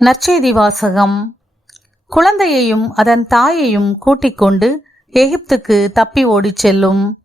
நற்செய்தி வாசகம். குழந்தையையும் அதன் தாயையும் கூட்டிக் கொண்டு எகிப்துக்கு தப்பி ஓடிச் செல்லும்.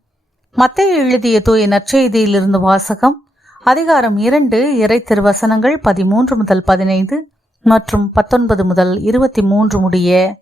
மத்திய எழுதிய தூய நற்செய்தியிலிருந்து வாசகம் அதிகாரம் இரண்டு இறை திருவசனங்கள் பதிமூன்று முதல் பதினைந்து மற்றும் பத்தொன்பது முதல் இருபத்தி மூன்று முடிய.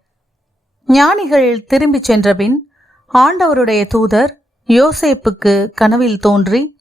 ஞானிகள் திரும்பிச் சென்றபின் ஆண்டவருடைய தூதர் யோசேப்புக்கு கனவில் தோன்றி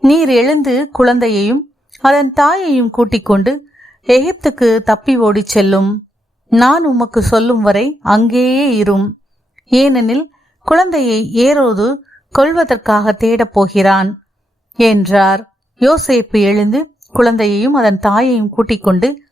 நீர் எழுந்து குழந்தையையும் அதன் தாயையும் கூட்டிக் கொண்டு எகிப்துக்கு தப்பி ஓடிச் செல்லும். நான் உமக்கு சொல்லும் வரை அங்கேயே இரும். ஏனெனில் குழந்தையை ஏரோது கொள்வதற்காக தேடப் போகிறான். என்றார். யோசேப்பு எழுந்து குழந்தையையும் அதன் தாயையும் கூட்டிக் கொண்டு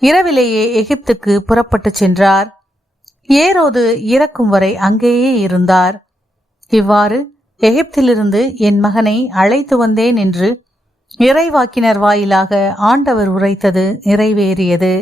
இரவிலேயே எகிப்துக்கு புறப்பட்டுச் சென்றார். ஏரோது இறக்கும் வரை அங்கேயே இருந்தார். இவ்வாறு எகிப்திலிருந்து என் மகனை அழைத்து வந்தேன் என்று இறைவாக்கினர் வாயிலாக ஆண்டவர் உரைத்தது நிறைவேறியது.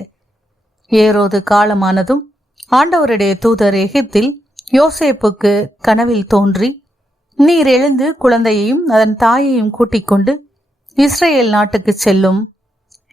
ஏரோது காலமானதும் ஆண்டவருடைய தூதர் எகிப்தில் யோசேப்புக்கு கனவில் தோன்றி நீர் எழுந்து குழந்தையையும் அதன் தாயையும் கூட்டிக் கொண்டு இஸ்ரேல் நாட்டுக்கு செல்லும்.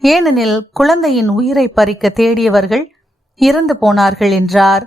ஏனெனில் குழந்தையின் உயிரை பறிக்க தேடியவர்கள் இறந்து போனார்கள் என்றார்.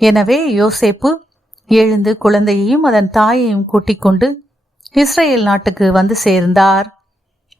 எனவே யோசேப்பு எழுந்து குழந்தையையும் அதன் தாயையும் கூட்டிக் கொண்டு இஸ்ரேல் நாட்டுக்கு வந்து சேர்ந்தார்.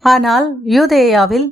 ஆனால் யூதேயாவில்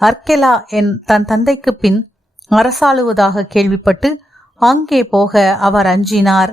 அர்கெலா என் தன் தந்தைக்கு பின் அரசாளுவதாக கேள்விப்பட்டு அங்கே போக அவர் அஞ்சினார்.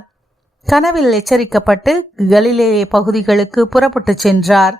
கனவில் எச்சரிக்கப்பட்டு கலிலேய பகுதிகளுக்கு புறப்பட்டுச் சென்றார்.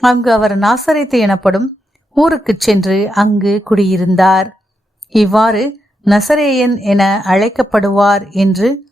அங்கு அவர் நாசரேத்து எனப்படும் ஊருக்குச் சென்று அங்கு குடியிருந்தார். இவ்வாறு நசரேயன் என அழைக்கப்படுவார் என்று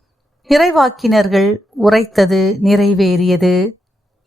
இறைவாக்கினர்கள் உரைத்தது நிறைவேறியது.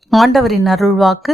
ஆண்டவரின் அருள்வாக்கு